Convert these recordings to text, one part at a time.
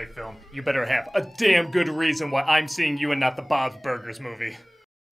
right film. You better have a damn good reason why I'm seeing you and not the Bob's Burgers movie.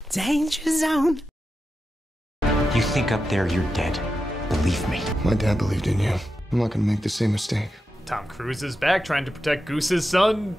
Danger Zone. You think up there you're dead. Believe me. My dad believed in you. I'm not gonna make the same mistake. Tom Cruise is back trying to protect Goose's son,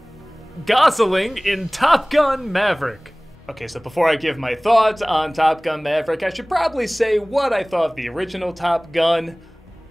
Gosling, in Top Gun Maverick. Okay, so before I give my thoughts on Top Gun Maverick, I should probably say what I thought of the original Top Gun.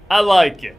I like it.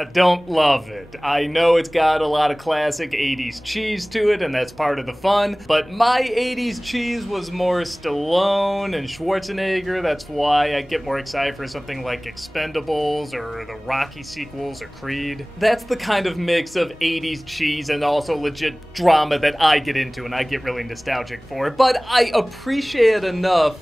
I don't love it. I know it's got a lot of classic 80s cheese to it, and that's part of the fun, but my 80s cheese was more Stallone and Schwarzenegger. That's why I get more excited for something like Expendables or the Rocky sequels or Creed. That's the kind of mix of 80s cheese and also legit drama that I get into, and I get really nostalgic for. But I appreciate it enough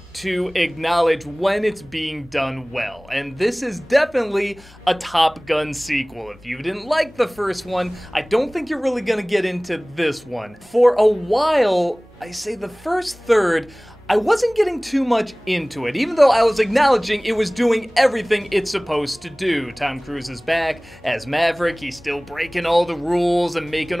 to acknowledge when it's being done well. And this is definitely a Top Gun sequel. If you didn't like the first one, I don't think you're really gonna get into this one. For a while, I say the first third, I wasn't getting too much into it, even though I was acknowledging it was doing everything it's supposed to do. Tom Cruise is back as Maverick, he's still breaking all the rules and making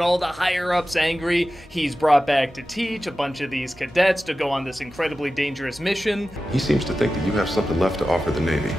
all the higher ups angry. He's brought back to teach a bunch of these cadets to go on this incredibly dangerous mission. He seems to think that you have something left to offer the Navy.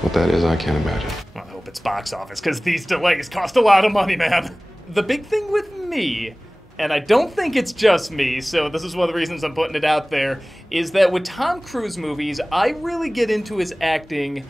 What that is, I can't imagine. I hope it's box office, because these delays cost a lot of money, man. The big thing with me and I don't think it's just me, so this is one of the reasons I'm putting it out there, is that with Tom Cruise movies, I really get into his acting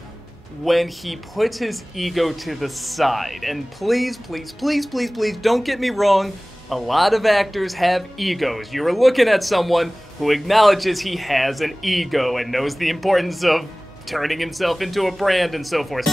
when he puts his ego to the side. And please, please, please, please, please, don't get me wrong. A lot of actors have egos. You're looking at someone who acknowledges he has an ego and knows the importance of turning himself into a brand and so forth.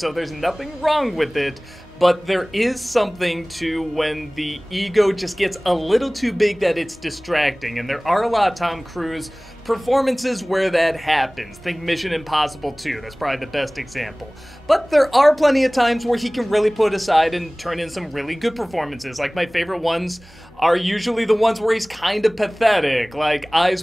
So there's nothing wrong with it, but there is something to when the ego just gets a little too big that it's distracting. And there are a lot of Tom Cruise performances where that happens. Think Mission Impossible 2, that's probably the best example. But there are plenty of times where he can really put aside and turn in some really good performances. Like my favorite ones are usually the ones where he's kind of pathetic, like Eyes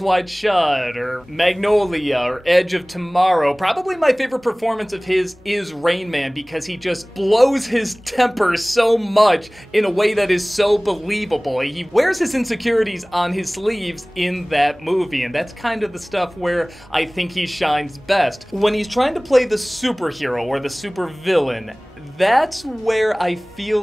Wide Shut or Magnolia or Edge of Tomorrow. Probably my favorite performance of his is Rain Man because he just blows his temper so much in a way that is so believable. He wears his insecurities on his sleeves in that movie, and that's kind of the stuff where I think he shines best. When he's trying to play the superhero or the supervillain, that's where I feel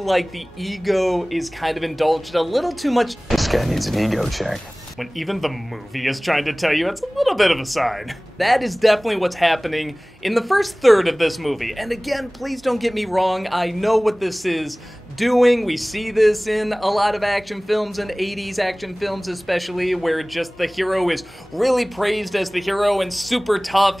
like the ego is kind of indulged a little too much. This guy needs an ego check. When even the movie is trying to tell you it's a little bit of a sign. That is definitely what's happening in the first third of this movie. And again, please don't get me wrong, I know what this is doing. We see this in a lot of action films and 80s action films, especially, where just the hero is really praised as the hero and super tough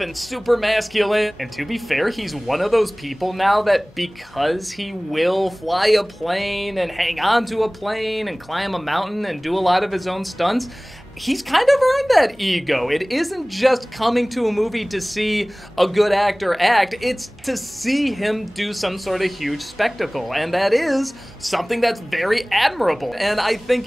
and super masculine. And to be fair, he's one of those people now that because he will fly a plane and hang on to a plane and climb a mountain and do a lot of his own stunts, he's kind of earned that ego. It isn't just coming to a movie to see a good actor act, it's to see him do some sort of huge spectacle. And that is something that's very admirable. And I think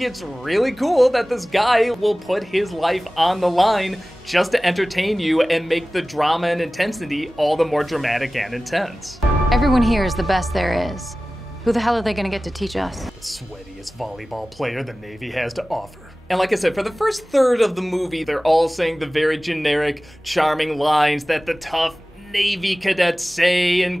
it's really cool that this guy will put his life on the line just to entertain you and make the drama and intensity all the more dramatic and intense. Everyone here is the best there is. Who the hell are they gonna get to teach us? The sweatiest volleyball player the Navy has to offer. And like I said, for the first third of the movie, they're all saying the very generic, charming lines that the tough Navy cadets say and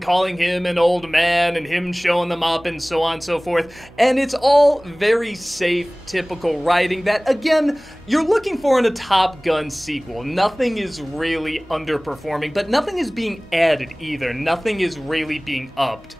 calling him an old man and him showing them up and so on and so forth. And it's all very safe, typical writing that, again, you're looking for in a Top Gun sequel. Nothing is really underperforming, but nothing is being added either. Nothing is really being upped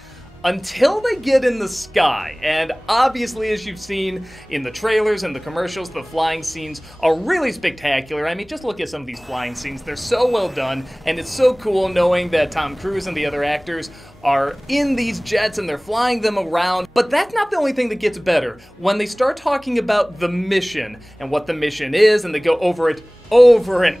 until they get in the sky. And obviously, as you've seen in the trailers and the commercials, the flying scenes are really spectacular. I mean, just look at some of these flying scenes. They're so well done, and it's so cool knowing that Tom Cruise and the other actors are in these jets and they're flying them around. But that's not the only thing that gets better. When they start talking about the mission and what the mission is, and they go over it over and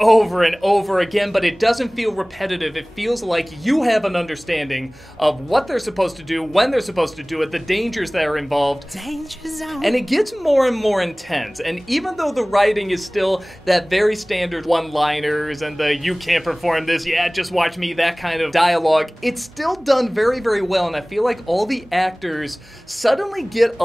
over and over again, but it doesn't feel repetitive. It feels like you have an understanding of what they're supposed to do, when they're supposed to do it, the dangers that are involved. Danger Zone. And it gets more and more intense. And even though the writing is still that very standard one liners and the you can't perform this, yeah, just watch me, that kind of dialogue, it's still done done very, very well, and I feel like all the actors suddenly get a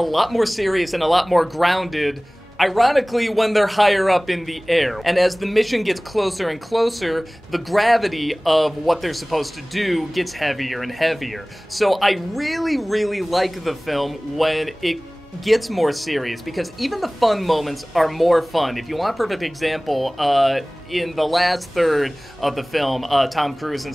lot more serious and a lot more grounded Ironically, when they're higher up in the air. And as the mission gets closer and closer, the gravity of what they're supposed to do gets heavier and heavier. So I really, really like the film when it gets more serious because even the fun moments are more fun. If you want a perfect example, uh, in the last third of the film, uh, Tom Cruise and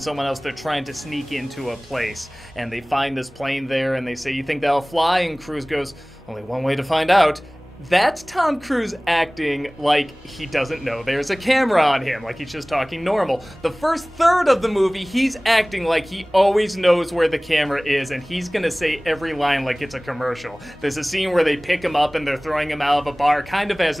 someone else, they're trying to sneak into a place and they find this plane there and they say, You think that'll fly? And Cruise goes, Only one way to find out. That's Tom Cruise acting like he doesn't know there's a camera on him, like he's just talking normal. The first third of the movie, he's acting like he always knows where the camera is and he's gonna say every line like it's a commercial. There's a scene where they pick him up and they're throwing him out of a bar kind of as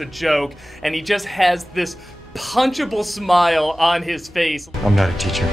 a joke, and he just has this punchable smile on his face. I'm not a teacher.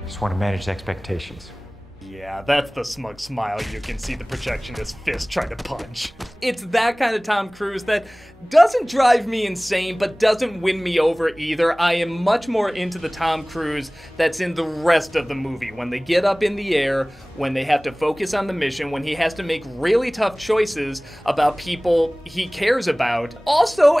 Just want to manage expectations. Yeah, that's the smug smile you can see the projectionist fist trying to punch. It's that kind of Tom Cruise that doesn't drive me insane, but doesn't win me over either. I am much more into the Tom Cruise that's in the rest of the movie. When they get up in the air, when they have to focus on the mission, when he has to make really tough choices about people he cares about. Also,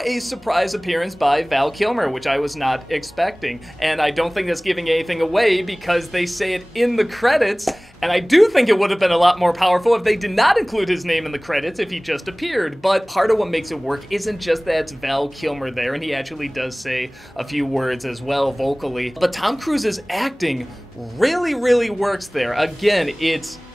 a surprise appearance by Val Kilmer, which I was not expecting. And I don't think that's giving anything away because they say it in the credits. And I do think it would have been a lot more powerful if they did not include his name in the credits if he just appeared. But part of what makes it work isn't just that it's Val Kilmer there, and he actually does say a few words as well vocally. But Tom Cruise's acting really, really works there. Again, it's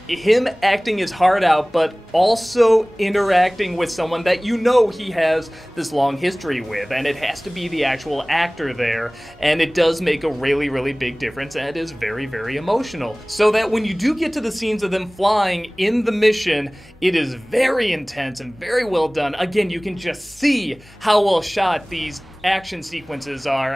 him acting his heart out, but also interacting with someone that you know he has this long history with, and it has to be the actual actor there, and it does make a really, really big difference, and it is very, very emotional. So that when you do get to the scenes of them flying in the mission, it is very intense and very well done. Again, you can just see how well shot these action sequences are,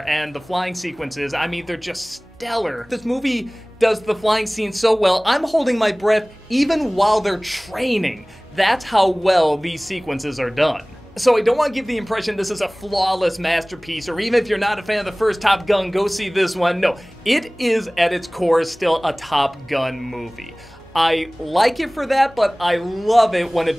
and the flying sequences, I mean, they're just stellar. This movie does the flying scene so well, I'm holding my breath even while they're training. That's how well these sequences are done. So I don't want to give the impression this is a flawless masterpiece, or even if you're not a fan of the first Top Gun, go see this one. No, it is at its core still a Top Gun movie. I like it for that, but I love it when it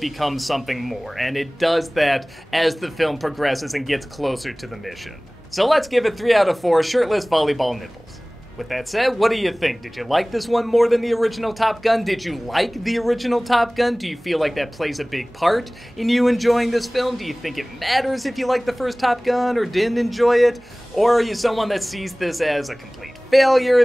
becomes something more, and it does that as the film progresses and gets closer to the mission. So let's give it 3 out of 4 shirtless volleyball nipples. With that said, what do you think? Did you like this one more than the original Top Gun? Did you like the original Top Gun? Do you feel like that plays a big part in you enjoying this film? Do you think it matters if you like the first Top Gun or didn't enjoy it? Or are you someone that sees this as a complete failure,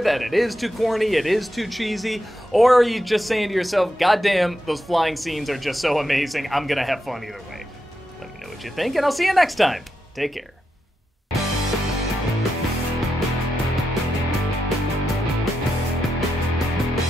that it is too corny, it is too cheesy? Or are you just saying to yourself, goddamn, those flying scenes are just so amazing, I'm gonna have fun either way? Let me know what you think, and I'll see you next time. Take care.